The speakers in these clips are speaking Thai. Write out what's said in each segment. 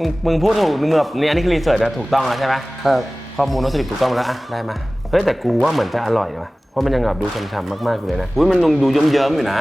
มึงมึงพูดถูกมึงแบบนี่อันนี้คือรีเสิร์ชนะถูกต้องแล้วใช่ไหมครับข้อมูลวัตถุดิบถูกต้องหมดแล้วอะได้มาเฮ้ยแต่กูว่าเหมือนจะอร่อยนะเพราะมันยังแบบดูฉ่ำๆมากๆอยู่เลยนะอุ้ยมันดูเยิ้มๆอยู่นะ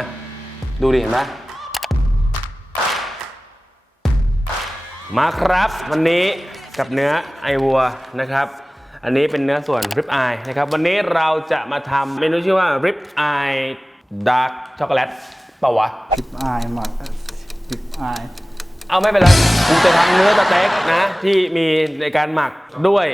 ดูดิเห็นปะมาครับวันนี้กับเนื้อไอวัวนะครับ อันนี้เป็นเนื้อส่วนริบอายนะครับ วันนี้เราจะมาทำเมนูชื่อว่าริบอายดาร์กช็อกโกแลตเปล่าวะจิบอายหมักจิบอาย เอาไม่เป็นไรกูจะทำเนื้อสเต็กนะ ที่มีในการหมักด้วย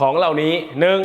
ของเหล่านี้หนึ่ง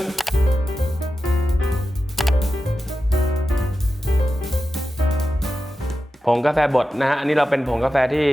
ผงกาแฟบดนะฮะอันนี้เราเป็นผงกาแฟที่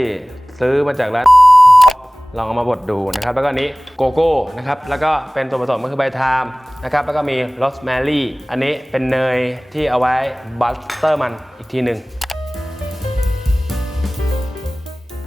ซื้อมาจากร้านลองเอามาบดดูนะครับ แล้วก็นนี้โกโก้นะครับ แล้วก็เป็นส่วนผสมก็คือใบไทม์นะครับ แล้วก็มีโรสแมรี่ อันนี้เป็นเนยที่เอาไว้บัตเตอร์มันอีกทีหนึ่ง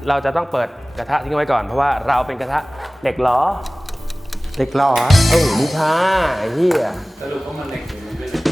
เราจะต้องเปิดกระทะทิ้งไว้ก่อน เพราะว่าเราเป็นกระทะเหล็กล้อเด็กหล่อเอ้ยนิชาไอ้เหี้ยสรุปว่ามันเหล็ก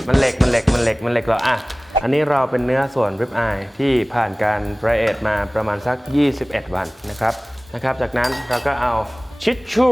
มันเหล็กมันเหล็กมันเหล็กมันเหล็กเหรออะอันนี้เราเป็นเนื้อส่วนริบอายที่ผ่านการไบรเอทมาประมาณสัก 21 วันนะครับนะครับ จากนั้นเราก็เอาชิชชู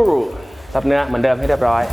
ซับเนื้อเหมือนเดิมให้เรียบร้อย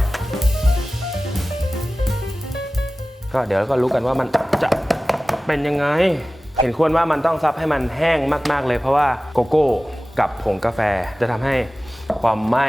ก็เดี๋ยวก็รู้กันว่ามันจะเป็นยังไง เห็นควรว่ามันต้องซับให้มันแห้งมากๆเลย เพราะว่าโกโก้กับผงกาแฟจะทำให้ความไหม้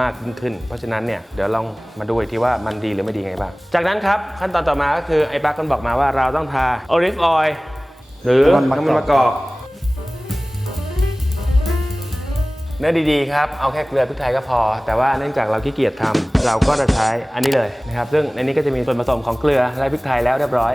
มากยิ่งขึ้น เพราะฉะนั้นเนี่ยเดี๋ยวลองมาดูอีกทีว่ามันดีหรือไม่ดีไงบ้าง จากนั้นครับขั้นตอนต่อมาก็คือไอ้ปลั๊กมันบอกมาว่าเราต้องทาโอลิฟออยล์หรือน้ำมันมะกอกเนื้อดีๆครับ เอาแค่เกลือพริกไทยก็พอ แต่ว่าเนื่องจากเราขี้เกียจทำเราก็จะใช้อันนี้เลยนะครับ ซึ่งในนี้ก็จะมีส่วนผสมของเกลือและพริกไทยแล้วเรียบร้อย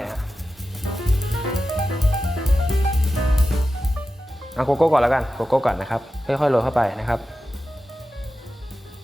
เอาโกโก้ก่อนแล้วกันโกโก้ก่อนนะครับค่อยๆโรยเข้าไปนะครับ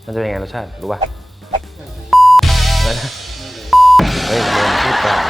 มันจะเป็นยังไงรสชาติรู้ป่ะเฮ้ยเมนพูดกลาง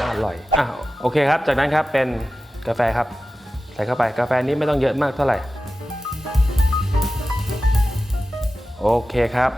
ว่าอร่อยอะโอเคครับ จากนั้นครับเป็นกาแฟครับ ใส่เข้าไปกาแฟนี้ไม่ต้องเยอะมากเท่าไหร่โอเคครับ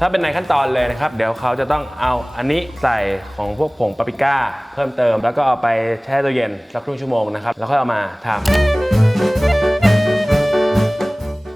ถ้าเป็นในขั้นตอนเลยนะครับ เดี๋ยวเขาจะต้องเอาอันนี้ใส่ของพวกผงปาปริก้า เพิ่มเติม แล้วก็เอาไปแช่ตู้เย็นสักครึ่งชั่วโมงนะครับ แล้วค่อยเอามาทำ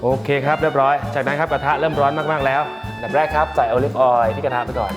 โอเคครับเรียบร้อย จากนั้นครับกระทะเริ่มร้อนมากๆแล้วอันดับแรกครับใส่โอลิฟออยล์ที่กระทะไปก่อน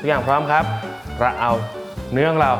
ทุกอย่างพร้อมครับเราเอาเนื้อของเรา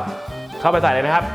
เข้าไปใส่เลยนะครับ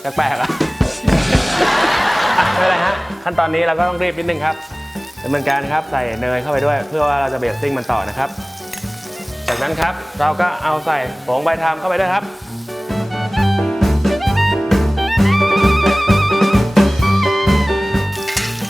แปลกๆอะไม่เป็นไรฮะขั้นตอนนี้เราก็ต้องรีบนิดนึงครับดำเนินการครับใส่เนยเข้าไปด้วย เพื่อว่าเราจะเบสซิ่งมันต่อนะครับ จากนั้นครับเราก็เอาใส่ผงใบทามเข้าไปด้วยครับ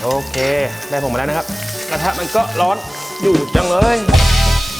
โอเค ได้ผงมาแล้วนะครับกระทะมันก็ร้อนอยู่จังเลย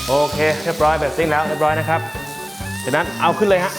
โอเค เรียบร้อยแบบซิ่งแล้วเรียบร้อยนะครับ จากนั้นเอาขึ้นเลยฮะ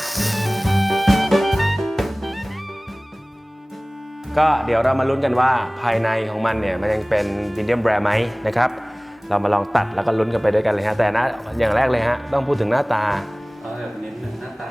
ก็เดี๋ยวเรามาลุ้นกันว่าภายในของมันเนี่ยมันยังเป็นมีเดียมแบรไหมนะครับ เรามาลองตัดแล้วก็ลุ้นกันไปด้วยกันเลยฮะแต่นะอย่างแรกเลยฮะต้องพูดถึงหน้าตาเอาแบบเน้นหนึ่งหน้าตา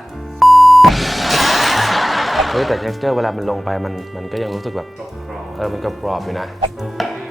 เฮ้ยแต่ texture เวลามันลงไปมันมันก็ยังรู้สึกแบบกรอบกรอบเออมันกรอบๆอยู่นะไ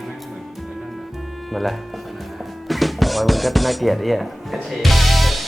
ม่เหมือนไอ้นั่นน่ะมันอะไรอันนั้นน่ะโอ้ยมันก็น่าเกลียดไอ้เหี้ย กระเชษ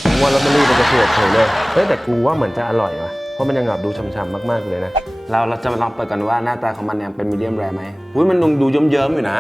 ผมว่าลอตเตอรี่มันจะเกลียดเฉยเลย เฮ้ยแต่กูว่าเหมือนจะอร่อยว่ะ เพราะมันยังแบบดูช่ำๆมากๆอยู่เลยนะ เราเราจะมาลองเปิดกันว่าหน้าตาของมันยังเป็นมีเดียมแรไหมอุ้ยมันดูเยิ้มๆอยู่นะ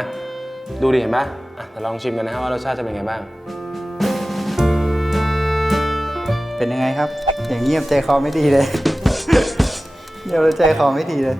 ดูดิเห็นปะ อะเดี๋ยวลองชิมกันนะฮะว่ารสชาติจะเป็นไงบ้าง เป็นยังไงครับ อย่างเงียบใจคอไม่ดีเลย เงียบแล้วใจคอไม่ดีเลย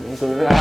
มันกินไม่ได้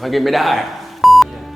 มันกินไม่ได้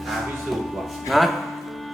หาพิสูจน์ว่ะนะ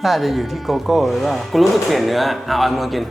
น่าจะอยู่ที่โกโก้หรือเปล่ากูรู้สึกเปลี่ยนเนื้ออะเอามึงลองกิน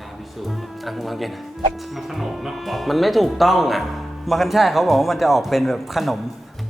หาพิสูจน์ว่ะอะมึงลองกิน มันขนมมากกว่ามันไม่ถูกต้องอะ มาคันใช่เขาบอกว่ามันจะออกเป็นแบบขนม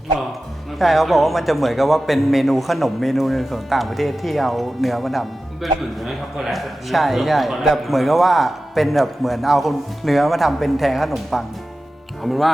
หรอมันใช่เขาบอกว่ามันจะเหมือนกับว่าเป็นเมนูขนมเมนูหนึ่งของต่างประเทศที่เอาเนื้อมาทำมันเป็นเหมือนเนื้อช็อกโกแลตอะใช่ใช่แบบเหมือนกับว่าเป็นแบบเหมือนเอาเนื้อมาทำเป็นแทนขนมปัง เอาเป็นว่า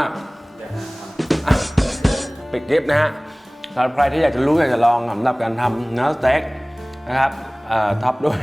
เดี๋ยวนะทอะปิดคลิปนะฮะสำหรับใครที่อยากจะรู้อยากจะลองสำหรับการทำเนื้อสเต็กนะครับเอ่อท็อปด้วย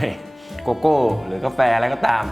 โกโก้หรือกาแฟอะไรก็ตาม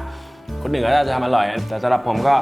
คนหนึ่งก็จะทำอร่อย แต่สำหรับผมก็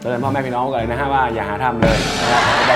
เตือนพ่อแม่พี่น้องก่อนเลยนะฮะว่าอย่าหาทำเลยนะครับได้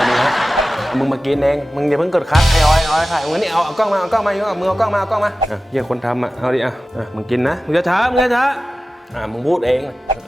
ดูนะ มึงมากินเอง มึงอย่าเพิ่งกดคัดไอ้ออยออยถ่ายมึงนี่เอาเอากล้องมาเอากล้องมาเอามือเอากล้องมาเอากล้องมาอะเยี่ยคนทำอะเอาดิอะอะมึงกินนะมึงจะช้ามึงจะช้าอะมึงพูดเอง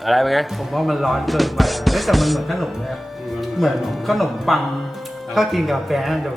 อะไรเป็นไงผมว่ามันร้อนเกินไปเฮ้ยแต่มันเหมือนขนมเลยอะเหมือนขนมปัง ถ้ากินกาแฟน่าจะ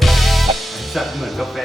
จัดเหมือนกาแฟ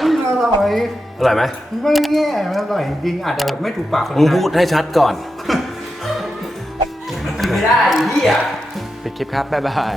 อืมอร่อย อร่อยไหมไม่แย่มันอร่อยจริงๆอาจจะแบบไม่ถูกปากคนมึงนะพูดให้ชัดก่อน ไม่ได้เฮียปิดคลิปครับ บ๊ายบาย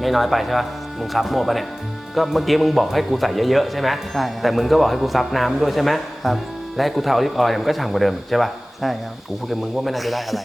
ไม่น้อยไปใช่ปะมึงครับโม่ปะเนี่ยก็เมื่อกี้มึงบอกให้กูใส่เยอะๆใช่ไหมใช่ครับแต่มึงก็บอกให้กูซับน้ำด้วยใช่ไหมครับและให้กูทาออลิฟออยล์เนี่ยมันก็ฉ่ำกว่าเดิมอีกใช่ปะใช่ครับ กูพูดกับมึงว่าไม่น่าจะได้อะไร